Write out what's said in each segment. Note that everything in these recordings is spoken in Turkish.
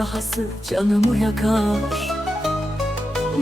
dahası canımı yakar.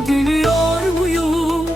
Gülüyor muyum?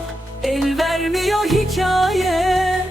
El vermiyor hikaye.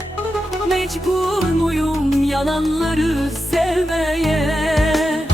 Mecbur muyum yalanları sevmeye?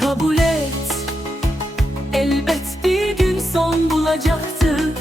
Kabul et elbet bir gün son bulacaktı.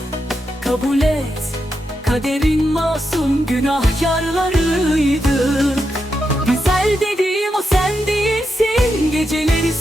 Kabul et kaderin masum günahkarlarıydı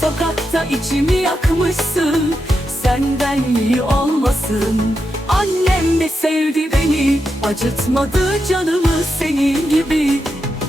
sokakta içimi yakmışsın. Senden iyi olmasın. Annem de sevdi beni. Acıtmadı canımı senin gibi.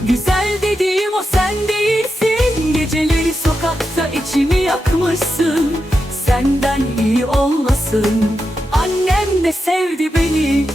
Güzel dediğim o sen değilsin. Geceleri sokakta içimi yakmışsın. Senden iyi olmasın. Annem de sevdi beni.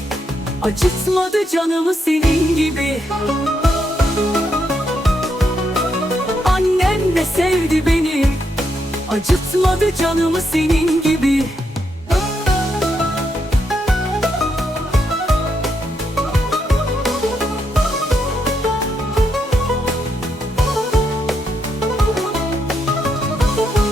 Acıtmadı canımı senin gibi. Annem de sevdi beni Acıtmadı canımı senin gibi.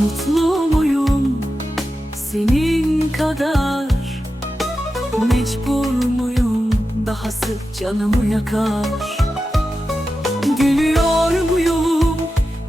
Mutlu muyum senin kadar Mecbur muyum? Dahası canımı yakar. Gülüyor muyum?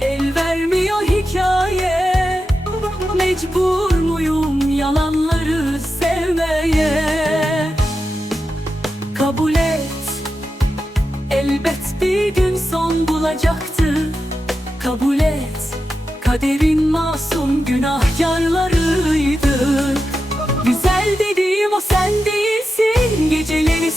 El vermiyor hikaye. Mecbur muyum yalanları sevmeye? Kabul et. Elbet bir gün son bulacaktı. Kabul et. Kaderin masum günahkarlarıydı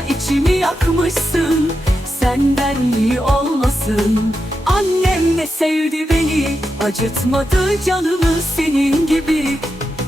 sokakta içimi yakmışsın. Senden iyi olmasın. Annem de sevdi beni. Acıtmadı canımı senin gibi.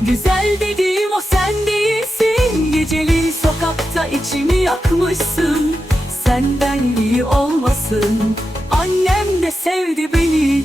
Güzel dediğim o sen değilsin. Geceleri sokakta içimi yakmışsın. Senden iyi olmasın. Annem de sevdi beni.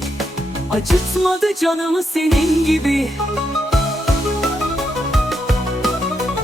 Acıtmadı canımı senin gibi.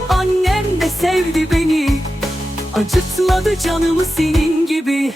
Annem de sevdi beni Acıtmadı canımı senin gibi